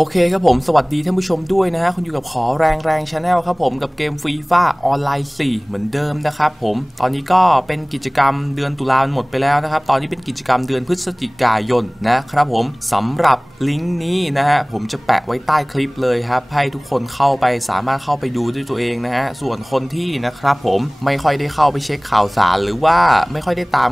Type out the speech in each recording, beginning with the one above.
โอเคครับผมสวัสดีท่านผู้ชมด้วยนะฮะคุณอยู่กับขอแรงแรงชาแนลครับผมกับเกมฟรีฟ้าออนไลน์ 4 เหมือนเดิมนะครับผมตอนนี้ก็เป็นกิจกรรมเดือนตุลาหมดไปแล้วนะครับ ตอนนี้เป็นกิจกรรมเดือนพฤศจิกายนนะครับผมสำหรับลิงก์นี้นะฮะผมจะแปะไว้ใต้คลิปเลยครับให้ทุกคนเข้าไปสามารถเข้าไปดูด้วยตัวเองนะฮะส่วนคนที่นะครับผมไม่ค่อยได้เข้าไปเช็คข่าวสาร หรือว่าไม่ค่อยได้ตาม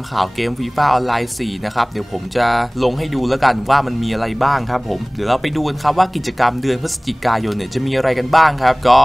ข่าวเกมฟรีฟ้าออนไลน์ 4 นะครับเดี๋ยวผมจะลงให้ดูแล้วกันว่ามันมีอะไรบ้างครับผมเดี๋ยวเราไปดูกันครับว่ากิจกรรมเดือนพฤศจิกายนเนี่ยจะมีอะไรกันบ้างครับ ก็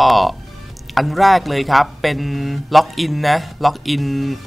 อันแรกเลยครับ เป็นล็อกอินนะล็อกอิน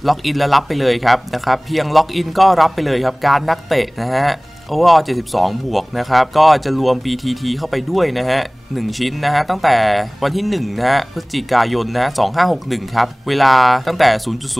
ล็อกอินแล้วรับไปเลยครับนะครับเพียงล็อกอินก็รับไปเลยครับการนักเตะนะฮะ โอเวอร์72 บวกนะครับ ก็จะรวม PTT เข้าไปด้วยนะฮะ 1 ชิ้นนะฮะ ตั้งแต่วันที่ 1 นะฮะ พฤศจิกายนนะ2561 ครับ เวลาตั้งแต่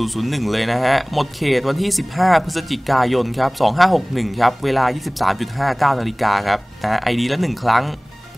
0.001 เลยนะฮะ หมดเขตวันที่ 15 พฤศจิกายนครับ 2561 ครับ เวลา 23.59 นาฬิกาครับนะ ID ละ 1 ครั้ง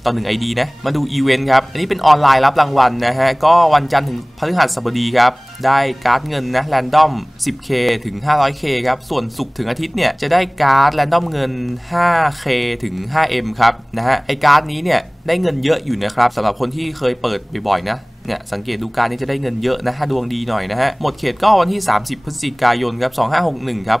ต่อ1 ID นะ มาดูอีเวนต์ครับ อันนี้เป็นออนไลน์รับรางวัลนะฮะ ก็วันจันทร์ถึงพฤหัสบดีครับ ได้การ์ดเงินนะแรนดอม 10k ถึง 500k ครับ ส่วนศุกร์ถึงอาทิตย์เนี่ย จะได้การ์ดแรนดอมเงิน 5k ถึง 5m ครับนะฮะ ไอการ์ดนี้เนี่ยได้เงินเยอะอยู่นะครับสำหรับคนที่เคยเปิดบ่อยๆนะ เนี่ยสังเกตดูการนี้จะได้เงินเยอะนะถ้าดวงดีหน่อยนะฮะหมดเขตก็วันที่ 30 พฤศจิกายนครับ2561ครับ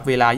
เวลา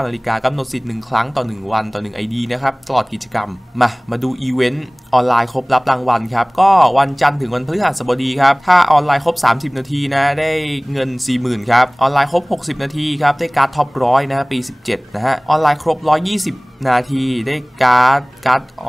23.59นาฬิกากำหนดสิทธิ์1ครั้งต่อ 1 วันต่อ 1 ID นะครับตลอดกิจกรรมมามาดูอีเวนต์ออนไลน์ครบรับรางวัลครับก็วันจันทร์ถึงวันพฤหัสบดีครับถ้าออนไลน์ครบ 30 นาทีนะได้เงิน 40,000ครับออนไลน์ครบ 60 นาทีครับได้การ์ดท็อปร้อยนะฮะปี 17 นะฮะออนไลน์ครบ 120 นาทีได้การ์ดการ์ดอ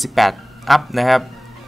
78 อัพนะครับ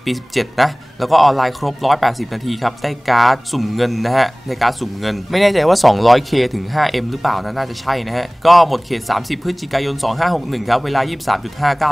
ปี 17 นะ แล้วก็ออนไลน์ครบ 180 นาทีครับ ได้การ์ดสุ่มเงินนะฮะได้การ์ดสุ่มเงิน ไม่แน่ใจว่า 200k ถึง 5m หรือเปล่านะ น่าจะใช่นะฮะ ก็หมดเขต 30 พฤศจิกายน 2561 ครับ เวลา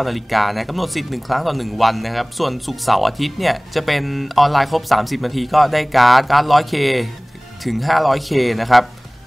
23.59 นาฬิกานะกำหนดสิทธิ์ 1 ครั้งต่อ 1 วันนะครับ ส่วนศุกร์เสาร์อาทิตย์เนี่ย จะเป็นออนไลน์ครบ 30 นาที ก็ได้การ์ดการ์ด 100k ถึง 500k นะครับ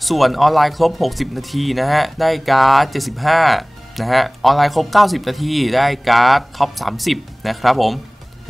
ส่วนออนไลน์ครบ 60 นาทีนะฮะ ได้การ์ด 75นะฮะ ออนไลน์ครบ 90 นาที ได้การ์ดท็อป 30 นะครับผม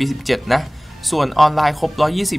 ปี 17 นะ ส่วนออนไลน์ครบ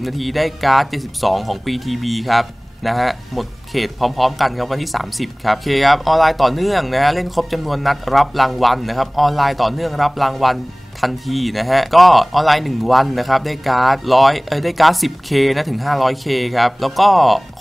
120 นาทีได้การ์ด 72 ของปี TB ครับนะฮะหมดเขตพร้อมๆ กันครับวันที่ 30 ครับโอเคครับออนไลน์ต่อเนื่องนะฮะเล่นครบจำนวนนัดรับรางวัลนะครับออนไลน์ต่อเนื่องรับรางวัล ทันทีนะฮะ ก็ออนไลน์ 1 วันนะครับ ได้การ์ดร้อยเอ้ยได้การ์ด 10k นะถึง 500k ครับ แล้วก็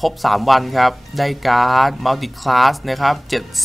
ครบ 3 วันครับ ได้การ์ดมัลติคลาสนะครับ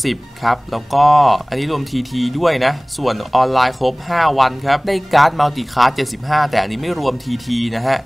70 ครับ แล้วก็อันนี้รวม TT ด้วยนะ ส่วนออนไลน์ครบ 5 วันครับ ได้การ์ดมัลติคลาส 75 แต่อันนี้ไม่รวม TT นะฮะ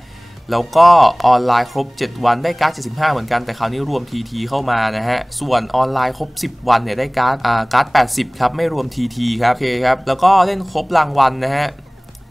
แล้วก็ออนไลน์ครบ 7 วันได้การ์ด 75 เหมือนกันแต่คราวนี้รวม TT เข้ามานะฮะ ส่วนออนไลน์ครบ 10 วันเนี่ยได้การ์ดอ่าการ์ด 80 ครับไม่รวม TT ครับโอเคครับแล้วก็เล่นครบรางวัลนะฮะ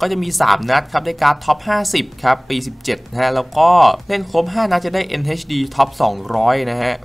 ก็จะมี 3 นัดครับ ได้การ์ดท็อป 50 ครับ ปี 17 นะฮะ แล้วก็เล่นครบ 5 นัดจะได้ NHD ท็อป 200 นะฮะ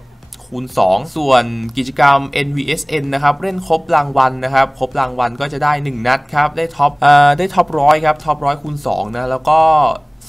คูณ 2 ส่วนกิจกรรม NVSN นะครับ เล่นครบรางวัลนะครับ ครบรางวัลก็จะได้ 1 นัดครับ ได้ท็อป เอ่อ ได้ท็อปร้อยครับ ท็อปร้อยคูณ 2 นะ แล้วก็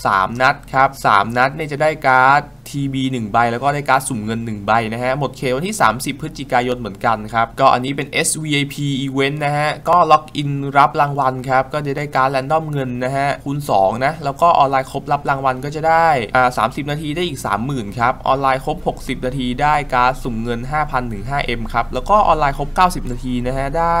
3 นัดครับ 3 นัดเนี่ยจะได้การ์ด TB 1 ใบ แล้วก็ได้การ์ดสุ่มเงิน 1 ใบนะฮะ หมดเควันที่ 30 พฤศจิกายนเหมือนกันครับ ก็อันนี้เป็น SVIP Event นะฮะ ก็ล็อกอินรับรางวัลครับ ก็จะได้การ์ดแรนดอมเงินนะฮะ คูณ 2 นะ แล้วก็ออนไลน์ครบรับรางวัลก็จะได้อ่า30 นาทีได้อีก 30,000 ครับ ออนไลน์ครบ 60 นาทีได้การ์ดสุ่มเงิน 5,000ถึง 5M ครับ แล้วก็ออนไลน์ครบ 90 นาทีนะฮะ ได้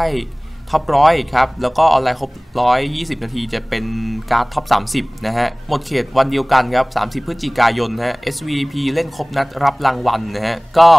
ท็อปร้อยครับ แล้วก็ออนไลน์ครบ120นาทีจะเป็นการ์ดท็อป30นะฮะ หมดเขตวันเดียวกันครับ30พฤศจิกายนนะฮะ SVP เล่นครบนัดรับรางวัลนะฮะ ก็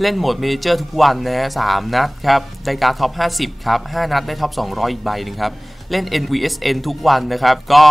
เล่นโหมดเมเจอร์ทุกวันนะฮะ3นัดครับ ได้การ์ดท็อป50ครับ5นัดได้ท็อป200อีกใบหนึงครับ เล่น NVSN ทุกวันนะครับ ก็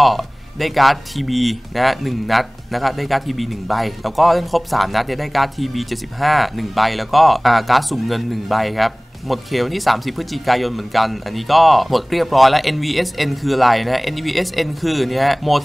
ได้การ์ด TB นะฮะ1นัดนะครับได้การ์ด TB 1ใบ แล้วก็เล่นครบ 3 นัดเนี่ยได้การ์ด TB 75 1ใบ แล้วก็อ่าการ์ดสุ่มเงิน 1 ใบครับ หมดเควันที่ 30 พฤศจิกายนเหมือนกัน อันนี้ก็หมดเรียบร้อยแล้ว NVSN คืออะไรนะ NVSN คือเนี่ยหมด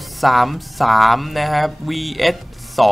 33 นะครับ VS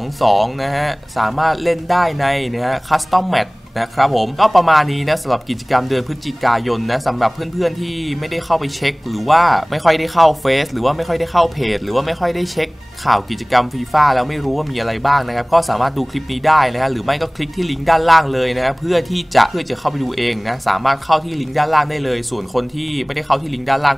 22 นะฮะ สามารถเล่นได้ในนะฮะ Custom Match นะครับผมก็ประมาณนี้นะสำหรับกิจกรรมเดือนพฤศจิกายนนะสำหรับเพื่อนๆที่ไม่ได้เข้าไปเช็ค หรือว่าไม่ค่อยได้เข้าเฟซหรือว่าไม่ค่อยได้เข้าเพจ หรือว่าไม่ค่อยได้เช็ค ข่าวกิจกรรมฟีฟ่าแล้วไม่รู้ว่ามีอะไรบ้างนะครับ ก็สามารถดูคลิปนี้ได้นะฮะหรือไม่ก็คลิกที่ลิงก์ด้านล่างเลยนะครัเพื่อที่จะเพื่อจะเข้าไปดูเองนะสามารถเข้าที่ลิงก์ด้านล่างได้เลย ส่วนคนที่ไม่ได้เข้าที่ลิงก์ด้านล่าง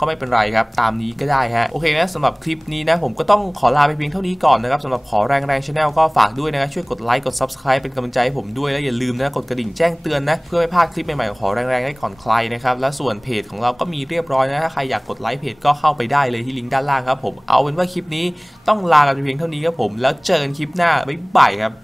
ก็ไม่เป็นไรครับตามนี้ก็ได้ฮะโอเคนะสำหรับคลิปนี้นะผมก็ต้องขอลาไปเพียงเท่านี้ก่อนนะครับสำหรับขอแรงแรงชาแนลก็ฝากด้วยนะช่วยกดไลค์กด subscribe เป็นกำลังใจให้ผมด้วยแล้วอย่าลืมนะกดกระดิ่งแจ้งเตือนนะเพื่อไม่พลาดคลิปใหม่ๆขอแรงแรงได้ก่อนใครนะครับและส่วนเพจของเราก็มีเรียบร้อยนะถ้าใครอยากกดไลค์เพจก็เข้าไปได้เลยที่ลิงก์ด้านล่างครับผมเอาเป็นว่าคลิปนี้ต้องลากันเพียงเท่านี้ครับผม แล้วเจอกันคลิปหน้า บ๊ายบายครับ